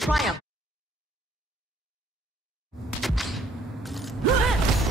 Triumph.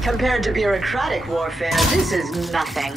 Compared to bureaucratic warfare, this is nothing.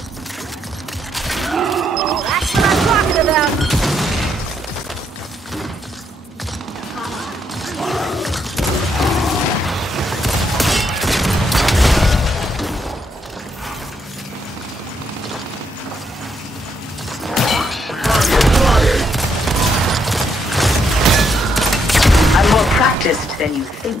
Practiced than you think.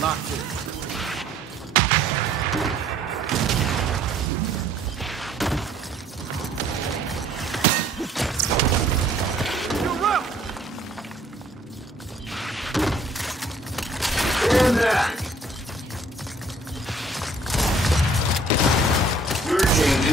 Locked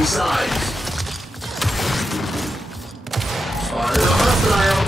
sides. A.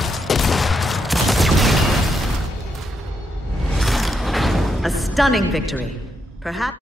A stunning victory. Perhaps.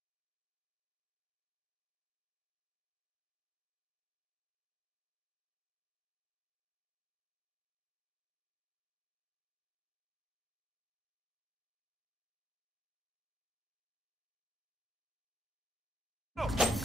Sweet.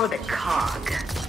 For the cog.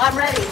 I'm ready.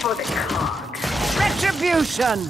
For the cog. Retribution.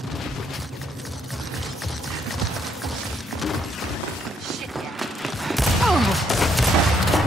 Oh.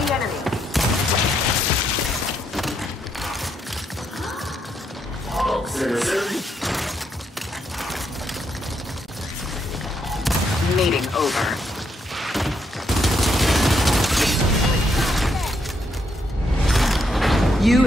The enemy. Citizen. Meeting over.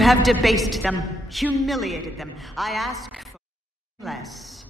Have debased them, humiliated them. I ask for less.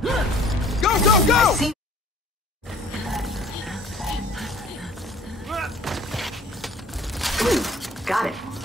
Go, go, go! Got it.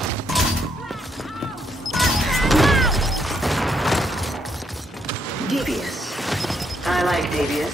Devious. I like devious.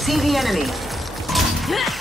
See the enemy.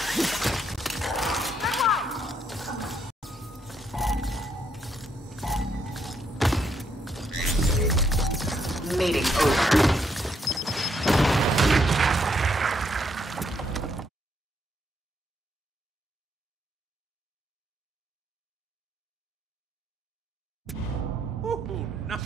Meeting over. Ooh, nice.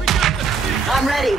We got the city. I'm ready.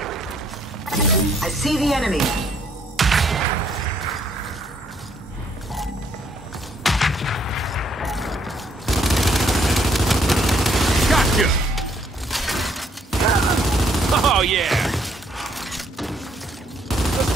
I see the enemy.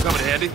Come in handy.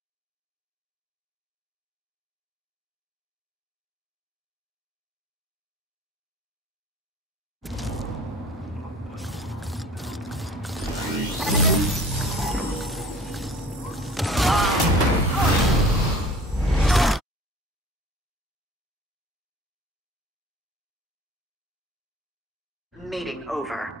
Meeting over.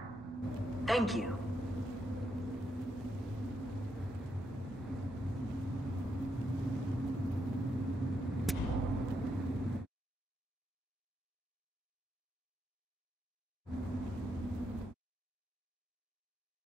Thank you.